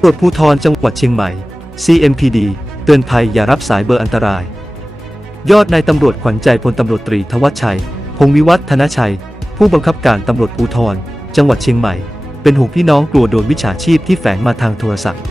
ตำรวจภูธรจังหวัดเชียงใหม่ CMPD เตือนภัยอย่ารับสายเบอร์อันตราย ยอดนายตำรวจขวัญใจพลตำรวจตรีทวัชชัย พงวิวัฒนชัย ผู้บังคับการตำรวจภูธร จังหวัดเชียงใหม่ เป็นห่วงพี่น้องกลัวโดนวิชาชีพที่แฝงมาทางโทรศัพท์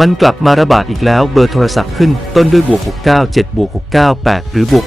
มันกลับมาระบาดอีกแล้วเบอร์โทรศัพท์ขึ้นต้นด้วยบวก697บวก698 หรือบวก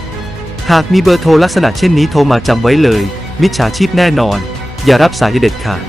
66 หากมีเบอร์โทรลักษณะเช่นนี้โทรมาจำไว้เลยมิจฉาชีพแน่นอน อย่ารับสายเด็ดขาด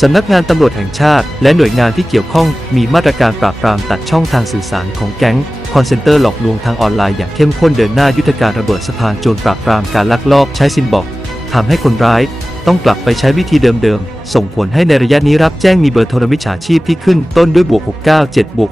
สำนักงานตำรวจแห่งชาติ และหน่วยงานที่เกี่ยวข้องมีมาตรการปราบปรามตัดช่องทางสื่อสารของแก๊งคอนเซนเตอร์หลอกลวงทางออนไลน์อย่างเข้มข้นเดินหน้ายุทธการระเบิดสะพานโจรปราบปรามการลักลอบใช้ซินบอกทำให้คนร้ายต้องกลับไปใช้วิธีเดิมๆ ส่งผลให้ในระยะนี้รับแจ้งมีเบอร์โทรมิจฉาชีพที่ขึ้นต้นด้วยบวก697บวก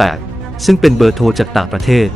698 ซึ่งเป็นเบอร์โทรจากต่างประเทศ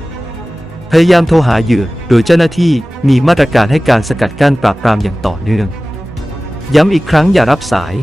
พยายามโทรหาเหยื่อ โดยเจ้าหน้าที่มีมาตรการให้การสกัดกั้นปราบปรามอย่างต่อเนื่อง ย้ำอีกครั้งอย่ารับสาย